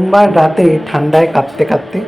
সোমবার রাতে ঠান্ডায় কাঁপতে কাঁপতে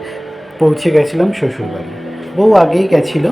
পৌঁছে গেছিলাম শ্বশুরবাড়ি। বউ আগেই গেছিল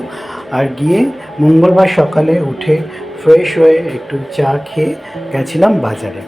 আর গিয়ে মঙ্গলবার সকালে উঠে ফ্রেশ হয়ে একটু চা খেয়ে গেছিলাম বাজারে।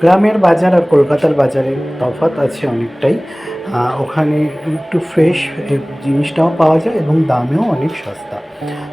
গ্রামের বাজার আর কলকাতার বাজারে তফাৎ আছে অনেকটাই। ওখানে একটু ফ্রেশ জিনিসটাও পাওয়া যায় এবং দামেও অনেক সস্তা।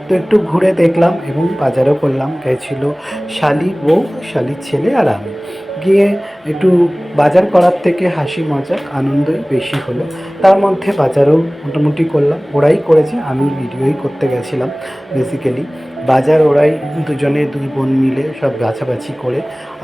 তো একটু ঘুরে দেখলাম এবং বাজারও করলাম। গেছিল শালি বউ, শালির ছেলে আর আমি। গিয়ে একটু বাজার করার থেকে হাসি মজা, আনন্দই বেশি হলো। তার মধ্যে বাজারও মোটামুটি করলাম। ওরাই করেছে, আমি ভিডিওই করতে গেছিলাম বেসিক্যালি বাজার ওরাই দুজনে, দুই বোন মিলে সব বাছাবাছি করে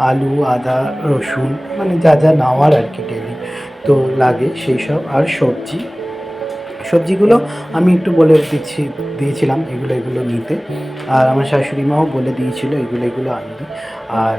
আলু, আদা, রসুন মানে যা যা নেওয়ার আর কি ডেলি তো লাগে সেই সব। আর সবজি সবজিগুলো আমি একটু বলে দিচ্ছি, দিয়েছিলাম, এগুলো এগুলো নিতে। আর আমার শাশুড়ি মাও বলে দিয়েছিল, এগুলো এগুলো আনতে আর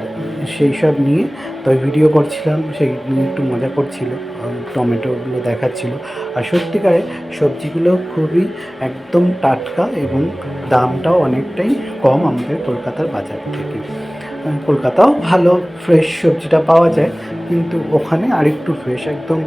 সেই সব নিয়ে তো ভিডিও করছিলাম, সেই নিয়ে একটু মজা করছিল টমেটোগুলো দেখাচ্ছিল। আর সত্যিকারে সবজিগুলো খুবই একদম টাটকা এবং দামটাও অনেকটাই কম আমাদের কলকাতার বাজার থেকে। কলকাতাও ভালো ফ্রেশ সবজিটা পাওয়া যায়। কিন্তু ওখানে আরেকটু ফ্রেশ একদম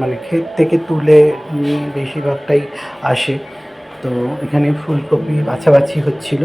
মানে ক্ষেত থেকে তুলে নিয়ে বেশিরভাগটাই আসে। তো এখানে ফুলকপি বাছাবাছি হচ্ছিল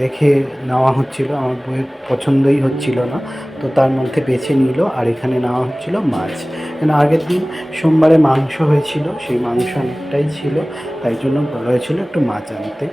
দেখে নেওয়া হচ্ছিল। আমার বইয়ের পছন্দই হচ্ছিল না। তো তার মধ্যে বেছে নিল আর এখানে নেওয়া হচ্ছিল মাছ। কেন আগের দিন সোমবারে মাংস হয়েছিল, সেই মাংস অনেকটাই ছিল, তাই জন্য বলা হয়েছিল একটু মাছ আনতে।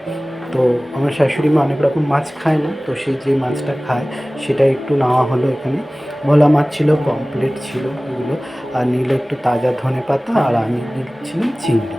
তো আমার শাশুড়ি মা অনেক রকম মাছ খায় না, তো সেই যে মাছটা খায় সেটা একটু নেওয়া হলো এখানে। ভোলা মাছ ছিল পমপ্লেট ছিল এগুলো, আর নিল একটু তাজা ধনে পাতা, আর আমি নিচ্ছিলাম চিংড়ি।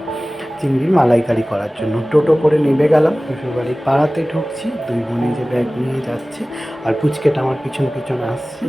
চিংড়ির মালাইকারি করার জন্য টোটো করে নেমে গেলাম, শ্বশুরবাড়ির পাড়াতে ঢুকছি, দুই বোনে যে ব্যাগ নিয়ে যাচ্ছে, আর পুচকেটা আমার পিছনে পিছনে আসছে,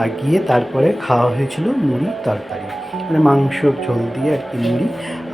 আর গিয়ে তারপরে খাওয়া হয়েছিল মুড়ি তরকারি মানে মাংস ঝোল দিয়ে আর কি মুড়ি,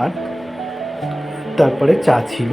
আর তারপরে চা ছিল।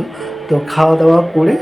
তো খাওয়া দাওয়া করে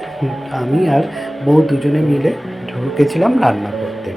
আমি আর বউ দুজনে মিলে ঢুকেছিলাম রান্না করতে।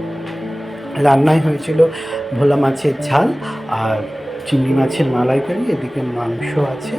রান্নায় হয়েছিল ভোলা মাছের ঝাল আর চিংড়ি মাছের মালাইকারি, এদিকে মাংস আছে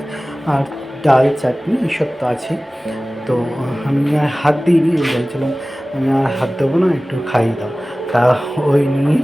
আর ডাল চাটনি, এসব তো আছে তো আমি আর হাত দিইনি, আমি বলছিলাম, আমি আর হাত দেবো না, একটু খাইয়ে দাও। তা ওই নিয়ে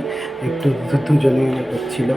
একটু দুজনে হচ্ছিল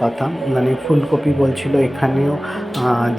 কথা। মানে ফুলকপি বলছিল এখানেও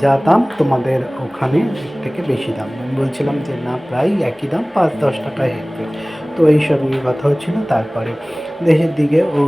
যা দাম তোমাদের ওখানে থেকে বেশি দাম। আমি বলছিলাম যে, না, প্রায় একই দাম, পাঁচ দশ টাকা হেঁটে তো এইসব নিয়ে কথা হচ্ছিল। তারপরে দেশের দিকে, ও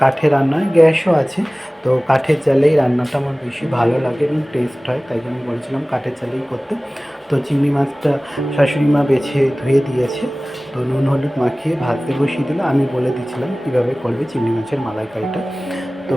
কাঠে রান্নায় গ্যাসও আছে। তো কাঠের চালেই রান্নাটা আমার বেশি ভালো লাগে এবং টেস্ট হয়। তাই জন্য বলছিলাম কাঠের চালেই করতে। তো চিংড়ি মাছটা শাশুড়ি মা বেছে ধুয়ে দিয়েছে। তো নুন হলুদ মাখিয়ে ভাজতে বসিয়ে দিল। আমি বলে দিয়েছিলাম কীভাবে করবে চিংড়ি মাছের মালাইকারিটা। তো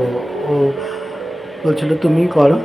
ও বলছিল তুমি করো।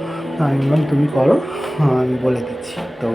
আমি বললাম তুমি করো। হ্যাঁ, আমি বলে দিচ্ছি। তো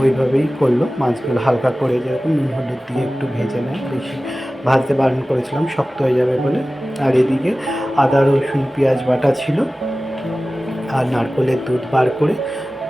ওইভাবেই করল। মাছগুলো হালকা করে যেরকম নুন হলুদ দিয়ে একটু ভেজে নেয় বেশি ভাজতে বারণ করেছিলাম শক্ত হয়ে যাবে বলে। আর এদিকে আদা রসুন পেঁয়াজ বাটা ছিল। আর নারকলের দুধ বার করে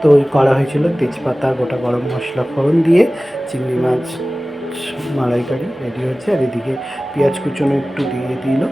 তো ওই করা হয়েছিল তেজপাতা, গোটা গরম মশলা ফোড়ন দিয়ে, চিংড়ি মাছ, মালাইকারি রেডি হচ্ছে আর এদিকে পেঁয়াজ কুচনো একটু দিয়ে দিল।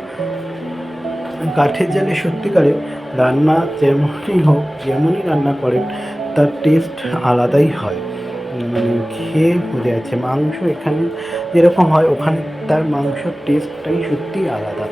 কাঠের জালে সত্যিকারে রান্না যেমনই হোক, যেমনই রান্না করেন, তার টেস্ট আলাদাই হয়। মানে খেয়ে বোঝা যাচ্ছে। মাংস এখানে যেরকম হয়, ওখানে তার মাংসর টেস্টটাই সত্যিই আলাদা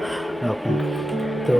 রকম। তো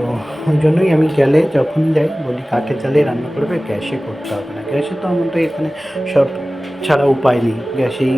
ওই জন্যই আমি গেলে যখন যাই, বলি কাঠে চালে রান্না করবে? গ্যাসে করতে হবে না। গ্যাসে তো আমাদের এখানে সব ছাড়া উপায় নেই, গ্যাসেই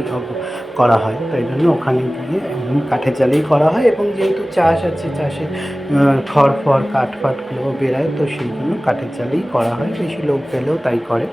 করা হয়, তাই জন্য ওখানে গিয়ে কাঠের জালেই করা হয় এবং যেহেতু চাষ আছে, চাষে খড় ফড়, কাঠ ফাটগুলো বেরায়, তো সেই জন্য কাঠের জালেই করা হয়, বেশি লোক গেলেও তাই করে।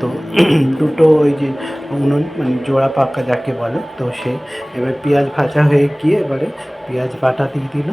তো দুটো ওই যে উনুন মানে জোড়া পাকা যাকে বলে, তো সে এবার পেঁয়াজ ভাজা হয়ে গিয়ে এবারে পেঁয়াজ বাটা দিয়ে দিল,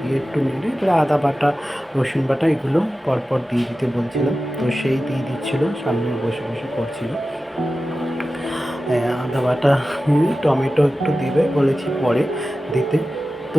দিয়ে একটু নেড়ে এবারে আদা বাটা, রসুন বাটা এগুলো পরপর দিয়ে দিতে বলছিলাম, তো সেই দিয়ে দিচ্ছিল সামনে বসে বসে করছিল। আদা বাটা টমেটো একটু দিবে, বলেছি পরে দিতে। তো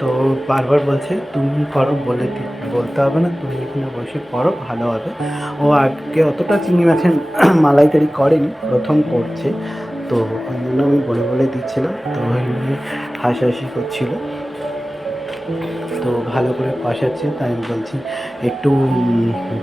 তো বারবার বলছে, তুমি করো, বলে বলতে হবে না, তুমি এখানে বসে করো, ভালো হবে। ও আগে অতটা চিংড়ি মাছের মালাইকারি করেনি, প্রথম করছে। তো ওই জন্য আমি বলে বলে দিচ্ছিলাম, তো ওই নিয়ে হাসাহাসি করছিল। তো ভালো করে কষাচ্ছে, তাই আমি বলছি একটু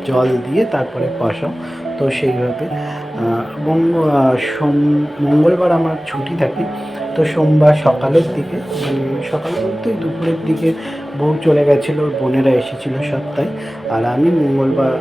জল দিয়ে তারপরে কষাও। তো সেইভাবে এবং সোম, মঙ্গলবার আমার ছুটি থাকে। তো সোমবার সকালের দিকে সকাল বলতে দুপুরের দিকে বউ চলে গেছিল, বোনেরা এসেছিল সপ্তাহে। আর আমি মঙ্গলবার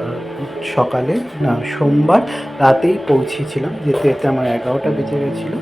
সকালে, না, সোমবার রাতেই পৌঁছেছিলাম, যেতে যেতে আমার এগারোটা বেজে গেছিল।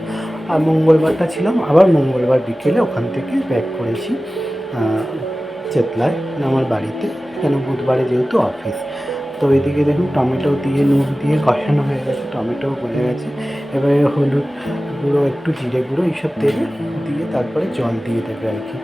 আর মঙ্গলবারটা ছিলাম, আবার মঙ্গলবার বিকেলে ওখান থেকে ব্যাক করেছি। চেতলায় আমার বাড়িতে, কেন বুধবারে যেহেতু অফিস তো এদিকে দেখুন টমেটো দিয়ে, নুন দিয়ে কষানো হয়ে গেছে টমেটো গলে গেছে। এবারে হলুদ গুঁড়ো, একটু জিরে গুঁড়ো, এইসব দেবে দিয়ে তারপরে জল দিয়ে দেবে আর কি।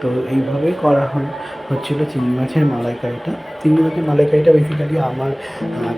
তো এইভাবেই করা হল হচ্ছিল চিংড়ি মাছের মালাইকারিটা। চিংড়ি মাছের মালাইকারিটা বেসিক্যালি আমার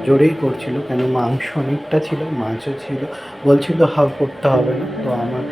জোরেই করছিল, কেন মাংস অনেকটা ছিল, মাছও ছিল। বলছিল হাও করতে হবে না। তো আমার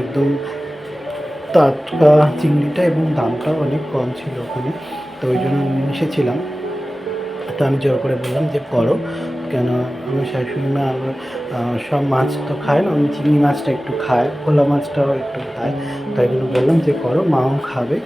একদম টাটকা চিংড়িটা এবং দামটাও অনেক কম ছিল ওখানে, তো ওই জন্য আমি এসেছিলাম। তো আমি জোর করে বললাম যে, করো। কেন আমার শাশুড়ি মা সব মাছ তো খায় না, আমি চিংড়ি মাছটা একটু খায় খোলা মাছটাও একটু খায় তাই জন্য বললাম যে, করো, মাও খাবে।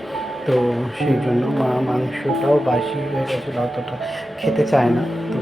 তো সেই জন্য মা মাংসটাও বাসি হয়ে গেছিল, অতটা খেতে চায় না। তো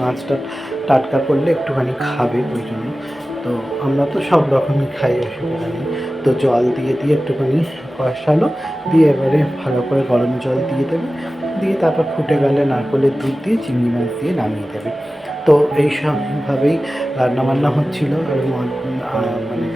মাছটা টাটকা করলে একটুখানি খাবে ওই জন্য। তো আমরা তো সব রকমই খাই, অসুবিধা নেই। তো জল দিয়ে দিয়ে একটুখানি কষালো, দিয়ে এবারে ভালো করে গরম জল দিয়ে দেবে। দিয়ে তারপর ফুটে গেলে নারকলের দুধ দিয়ে, চিংড়ি মাছ দিয়ে নামিয়ে দেবে। তো এইসবভাবেই রান্নাবান্না হচ্ছিল, আর মানে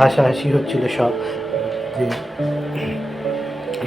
হাসাহাসি হচ্ছিল সব। যে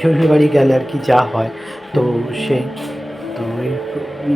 শ্বশুরবাড়ি গেলে আর কি যা হয়, তো সেই তো ওই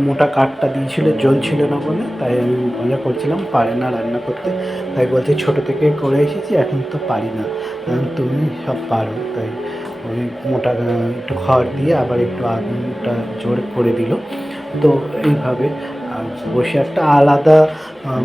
মোটা কাঠটা দিয়েছিল ছিল না বলে, তাই আমি মজা করছিলাম, পারে না রান্না করতে। তাই বলছে, ছোটো থেকে করে এসেছি, এখন তো পারি না। তুমি সব পারো, তাই ওই মোটা একটু খড় দিয়ে আবার একটু আগুনটা জোর করে দিল। তো এইভাবে বসে একটা আলাদা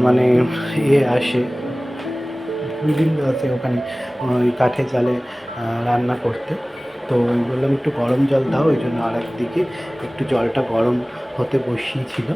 মানে ইয়ে আসে, বিভিন্ন আছে ওখানে, ওই কাঠে জালে রান্না করতে। তো আমি বললাম একটু গরম জল দাও, ওই জন্য আর একদিকে একটু জলটা গরম হতে বসিয়েছিল।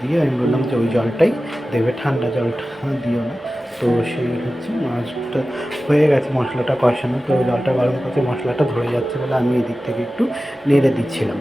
দিয়ে আমি বললাম যে ওই জলটাই দেবে, ঠান্ডা জলটা দিও না। তো সেই হচ্ছে মাছটা হয়ে গেছে, মশলাটা কষানো। তো জলটা গরম করছে, মশলাটা ধরে যাচ্ছে বলে আমি এদিক থেকে একটু নেড়ে দিচ্ছিলাম।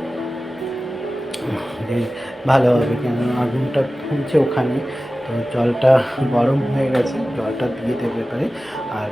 যে ভালো হবে কেন আগুনটা ফুলছে ওখানে। তো জলটা গরম হয়ে গেছে, জলটা দিয়ে দেবে এবারে। আর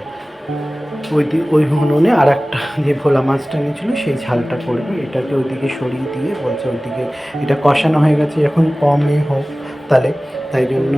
ওই ওই উনুনে আর একটা যে ভোলা মাছটা এনেছিলো, সেই ঝালটা করবে। এটাকে ওইদিকে সরিয়ে দিয়ে বলছে ওইদিকে এটা কষানো হয়ে গেছে, এখন কমে হোক তাহলে। তাই জন্য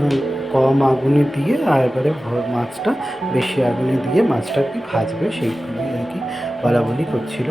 কম আগুনে দিয়ে আর এবারে মাছটা বেশি আগুনে দিয়ে মাছটাকে ভাজবে সেইগুলো আর কি বলা বলি করছিল।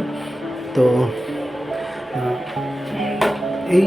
তো এই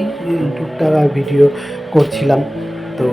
টুকটাক ভিডিও করছিলাম। তো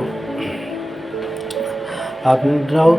আপনারাও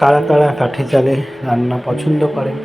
কারা কারা কাঠে জালে রান্না পছন্দ করেন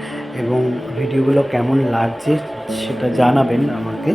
এবং ভিডিওগুলো কেমন লাগছে সেটা জানাবেন আমাকে।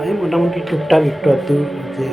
আমি মোটামুটি টুকটাক একটু একটু যে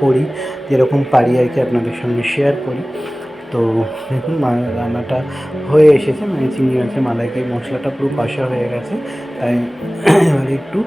করি, যেরকম পারি আর কি আপনাদের সঙ্গে শেয়ার করি। তো দেখুন রান্নাটা হয়ে এসেছে মানে চিংড়ি মাছের মালাইকারি মশলাটা পুরো কষা হয়ে গেছে। তাই এবারে একটু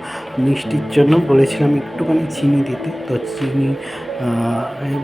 মিষ্টির জন্য বলেছিলাম একটুখানি চিনি দিতে। তো চিনি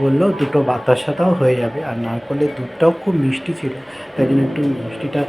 বলল, দুটো বাতাসাটাও হয়ে যাবে। আর নারকলের দুধটাও খুব মিষ্টি ছিল, তাই জন্য একটু মিষ্টিটা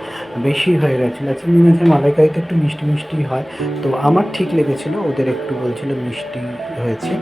বেশি হয়ে গেছিল। চিংড়ি মাছের মালাইকারিতে একটু মিষ্টি মিষ্টি হয়, তো আমার ঠিক লেগেছিলো, ওদের একটু বলছিল মিষ্টি হয়েছে।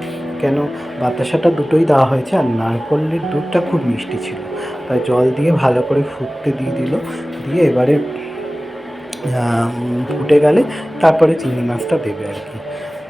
কেন? বাতাসাটা দুটোই দেওয়া হয়েছে, আর নারকলের দুধটা খুব মিষ্টি ছিল। তাই জল দিয়ে ভালো করে ফুটতে দিয়ে দিল, দিয়ে এবারে ফুটে গেলে তারপরে চিংড়ি মাছটা দেবে আর কি।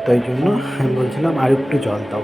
তাই জন্য আমি বলছিলাম আর একটু জল দাও।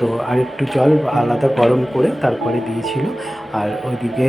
তো আর একটু জল আলাদা গরম করে তারপরে দিয়েছিল। আর ওইদিকে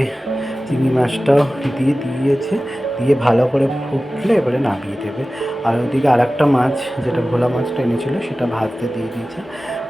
চিংড়ি মাছটাও দিয়ে দিয়েছে, দিয়ে ভালো করে ফুটলে এবারে নামিয়ে দেবে। আর ওইদিকে আর একটা মাছ, যেটা ভোলা মাছটা এনেছিল, সেটা ভাজতে দিয়ে দিয়েছে।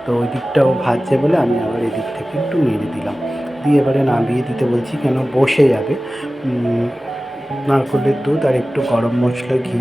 তো ওই দিকটাও ভাজছে বলে আমি আবার এদিক থেকে একটু নেড়ে দিলাম। দিয়ে এবারে নামিয়ে দিতে বলছি কেন, বসে যাবে। নারকলের দুধ আর একটু গরম মশলা ঘি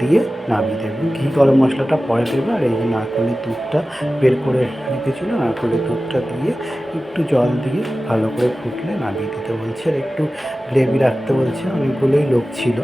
দিয়ে নামিয়ে দেবেন ঘি, গরম মশলাটা পরে দেবে আর এই যে নারকলের দুধটা বের করে রেখেছিলো, নারকলের দুধটা দিয়ে একটু জল দিয়ে ভালো করে ফুটলে নামিয়ে দিতে বলছে। আর একটু গ্রেভি রাখতে বলছে, অনেকগুলোই লোক ছিল।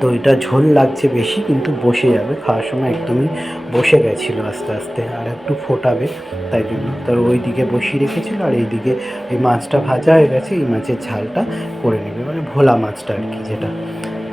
তো এটা ঝোল লাগছে বেশি, কিন্তু বসে যাবে। খাওয়ার সময় একদমই বসে গেছিল আস্তে আস্তে, আর একটু ফোটাবে, তাই জন্য। তার ওই দিকে বসিয়ে রেখেছিলো, আর এইদিকে এই মাছটা ভাজা হয়ে গেছে, এই মাছের ঝালটা করে নেবে মানে ভোলা মাছটা আর কি যেটা।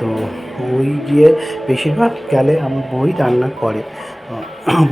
তো ওই গিয়ে বেশিরভাগ গেলে আমার বই রান্না করে।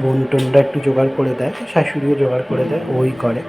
বোন টোনটা একটু জোগাড় করে দেয়, শাশুড়িও জোগাড় করে দেয়, ওই করে।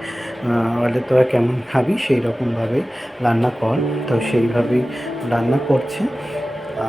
বলে, তোরা কেমন খাবি? সেই রকমভাবেই রান্না কর। তো সেইভাবেই রান্না করছে।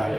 আর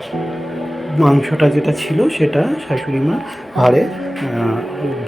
মাংসটা যেটা ছিল সেটা শাশুড়ি মা ঘরে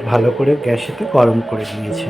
ভালো করে গ্যাসেতে গরম করে নিয়েছে।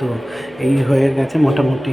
তো এই হয়ে গেছে মোটামুটি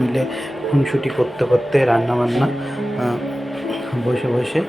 মিলে খুনসুটি করতে করতে রান্নাবান্না বান্না বসে বসে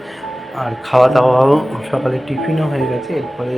আর খাওয়া দাওয়াও সকালে টিফিনও হয়ে গেছে, এরপরে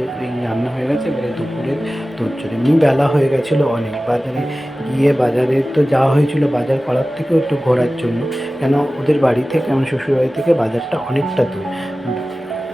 রান্না হয়ে গেছে, এবারে দুপুরের তোর এমনি বেলা হয়ে গেছিল অনেক। বাজারে গিয়ে বাজারে তো যাওয়া হয়েছিল বাজার করার থেকেও একটু ঘোরার জন্য। কেন ওদের বাড়ি থেকে, আমার শ্বশুরবাড়ি থেকে বাজারটা অনেকটা দূর।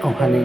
ওখানে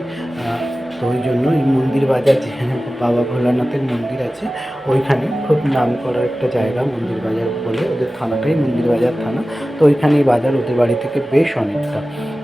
তো ওই জন্য এই মন্দির বাজার যেখানে বাবা ভোলানাথের মন্দির আছে, ওইখানে খুব নাম করা একটা জায়গা মন্দির বাজার বলে, ওদের থানাটাই মন্দির বাজার থানা। তো ওইখানেই বাজার ওদের বাড়ি থেকে বেশ অনেকটা।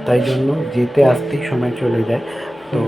তাই জন্য যেতে আসতেই সময় চলে যায়। তো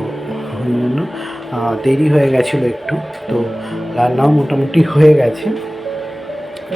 ওই জন্য দেরি হয়ে গেছিল একটু। তো রান্নাও মোটামুটি হয়ে গেছে।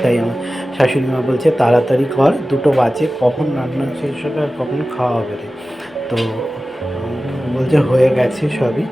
তাই আমার শাশুড়ি মা বলছে, তাড়াতাড়ি কর, দুটো বাজে, কখন রান্না শেষ হবে আর কখন খাওয়া হবে তো বলছে হয়ে গেছে সবই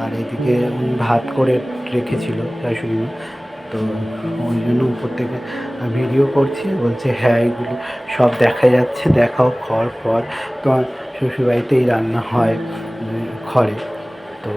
আর এদিকে উনি ভাত করে রেখেছিল শাশুড়ি তো ওই জন্য উপর থেকে ভিডিও করছি, বলছে হ্যাঁ এগুলো সব দেখা যাচ্ছে, দেখাও, খড়, ফড়। তোমার শ্বশুরবাড়িতেই রান্না হয় খড়ে। তো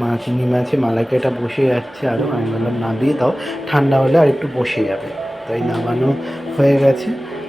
মাছ মাছে মালাইকাটা বসে যাচ্ছে আরও আমি বললাম নামিয়ে দাও, ঠান্ডা হলে আর একটু বসে যাবে। তাই নামানো হয়ে গেছে।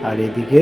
আর এদিকে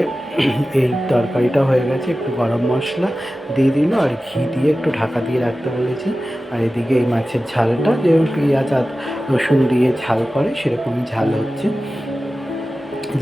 এই তরকারিটা হয়ে গেছে একটু গরম মশলা দিয়ে দিল আর ঘি দিয়ে একটু ঢাকা দিয়ে রাখতে বলেছি। আর এদিকে এই মাছের ঝালটা যেরকম পেঁয়াজ আর রসুন দিয়ে ঝাল করে সেরকমই ঝাল হচ্ছে।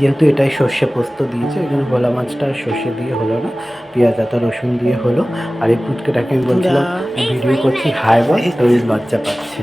যেহেতু এটাই সর্ষে পোস্ত দিয়েছে ওই জন্য ভোলা মাছটা আর সর্ষে দিয়ে হলো না পেঁয়াজ আদা রসুন দিয়ে হলো। আর এই পুচকেটাকে আমি বলছিলাম ভিডিও করছি হাই বল তো লজ্জা পাচ্ছে।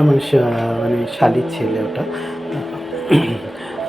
আমার মানে শালির ছেলে ওটা।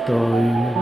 তো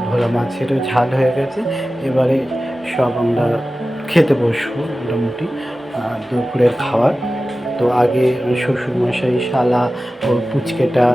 ভোলা মাছেরও ঝাল হয়ে গেছে। এবারে সব আমরা খেতে বসবো মোটামুটি দুপুরের খাবার। তো আগে শ্বশুরমশাই, শালা, ও পুচকেটা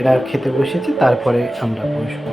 এরা খেতে বসেছে, তারপরে আমরা বসবো।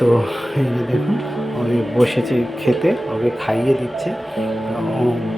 তো এই যে দেখুন, ওই বসেছে খেতে, ওকে খাইয়ে দিচ্ছে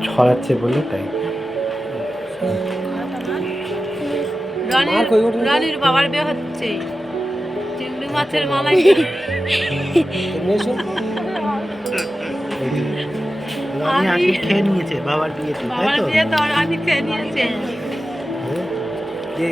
ছড়াচ্ছে বলে তাই। রানীর বাবার বিয়ে হচ্ছে। চিংড়ি মাছের মালাই। আমি খেয়ে নিয়েছে বাবার বিয়েতে বাবার বিয়ে খেয়ে নিয়েছে।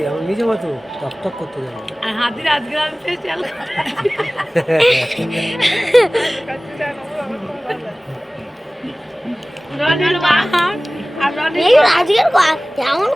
আমার নিজে মতো টক টক করতে যাব। আর হাতির আজকে আমি ফেসিয়াল রানীর এই আজকের কেমন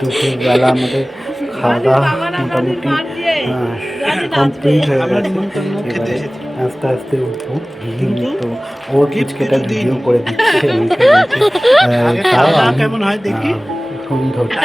দুপুরবেলা আমাদের খাওয়া দাওয়া মোটামুটি কমপ্লিট হয়ে গেছে। এবারে আস্তে আস্তে উঠবো। তো ওর পুচকেটা ভিডিও করে দিচ্ছে আহ, ফোন ধরছি।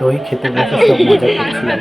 তো খেতে বসে সব মজা করছিলাম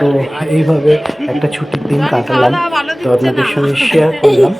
তো এইভাবে একটা ছুটির দিন কাটালাম। তো আপনাদের সঙ্গে শেয়ার করলাম।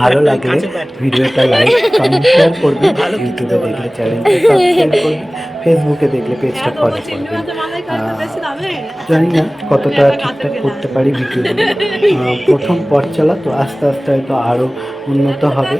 ভালো লাগলে ভিডিওটা লাইক কমেন্ট শেয়ার করবেন ইউটিউবে দেখলে চ্যানেলটা সাবস্ক্রাইব করবেন ফেসবুকে দেখলে পেজটা ফলো দামে জানি না কতটা ঠিকঠাক করতে পারি ভিডিও প্রথম পথ চালা তো আস্তে আস্তে হয়তো আরও উন্নত হবে।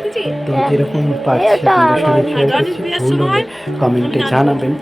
তো যেরকম পারছি আপনাদের শেয়ার করছি ভুল হলে কমেন্টে জানাবেন।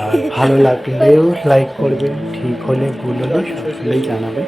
আর ভালো লাগলেও লাইক করবেন ঠিক হলে ভুল হলে সকলেই জানাবেন।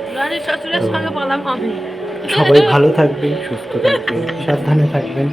সবাই ভালো থাকবেন সুস্থ থাকবেন সাবধানে থাকবেন।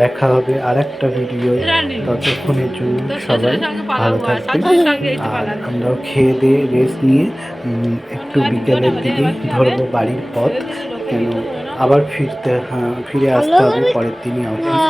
দেখা হবে আর একটা ভিডিও ততক্ষণের জন্য সবাই ভালো থাকবেন। আর আমরাও খেয়ে দিয়ে রেস্ট নিয়ে একটু বিকেলের দিকে ধরবো বাড়ির পথ। কেন আবার ফিরতে হ্যাঁ, ফিরে আসতে হবে পরের দিনই অফিস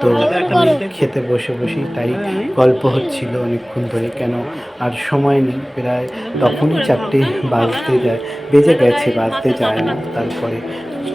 তো আমি খেতে বসে বসেই তাই গল্প হচ্ছিল অনেকক্ষণ ধরে কেন আর সময় নেই। প্রায় তখনই চারটে বাজতে যায় বেজে গেছে বাজতে যায় না। তারপরে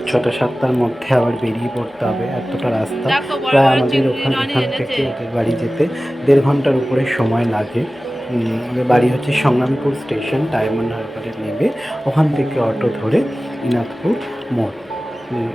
ছটা সাতটার মধ্যে আবার বেরিয়ে পড়তে হবে এতটা রাস্তা। প্রায় আমাদের ওখান এখান থেকে ওদের বাড়ি যেতে দেড় ঘণ্টার উপরে সময় লাগে। উম, ওদের বাড়ি হচ্ছে সংগ্রামপুর স্টেশন ডায়মন্ড হারবারে নেবে। ওখান থেকে অটো ধরে ইনাথপুর মোড়।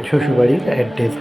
শ্বশুরবাড়ির অ্যাড্রেস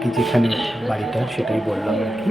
কি যেখানে বাড়িটা সেটাই বললাম আর কি।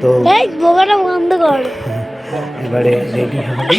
তো বন্ধ কর। এবারে রেডি হবে।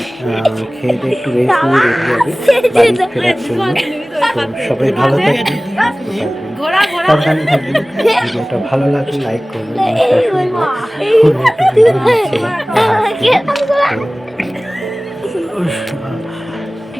খেয়ে দিয়ে একটু রেস্ট নিয়ে রেডি হবে। ফেরার জন্য। তো সবাই ভালো থাকবেন। সাবধানে থাকবেন। ভিডিওটা ভালো লাগলে লাইক করবেন। একটু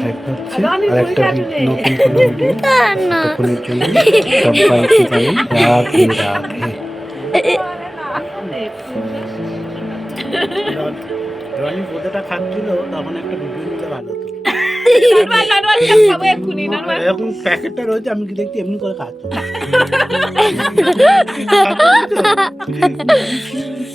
দেখা হচ্ছে আর একটা নতুন কোনো ভিডিও তখনের জন্য সবাইকে জানাই রাধে রাধে। রনি পোদাটা খাচ্ছিল তখন একটা ভিডিও নিলে ভালো হতো। নর্মাল নর্মাল খাব এক্ষুনি নর্মাল এরকম প্যাকেটটা রয়েছে আমি কি দেখছি এমনি করে খাচ্ছি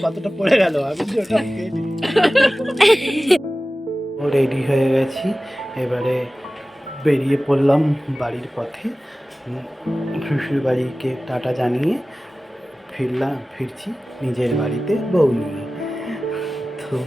কতটা পড়ে গেল আমি ওটা রেডি হয়ে গেছি। এবারে বেরিয়ে পড়লাম বাড়ির পথে। শ্বশুর বাড়িকে টাটা জানিয়ে ফিরলাম ফিরছি নিজের বাড়িতে বউ নিয়ে। তো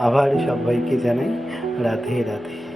আবার সবাইকে জানাই রাধে রাধে।